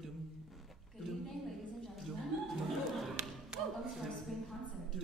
Good evening, ladies and gentlemen. Welcome to our spring concert.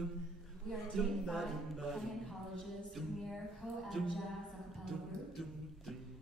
We are Take 5 Kenyon College's premier co-ed jazz a cappella group.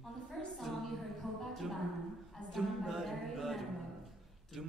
On the first song, you heard Copacabana, as done by Barry Manilow.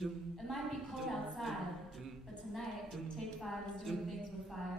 It might be cold outside, but tonight, Take 5 is doing things with fire.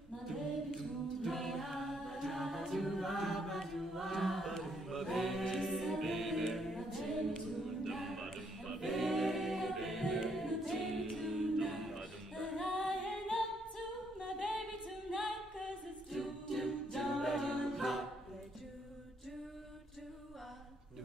Do,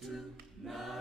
do, na,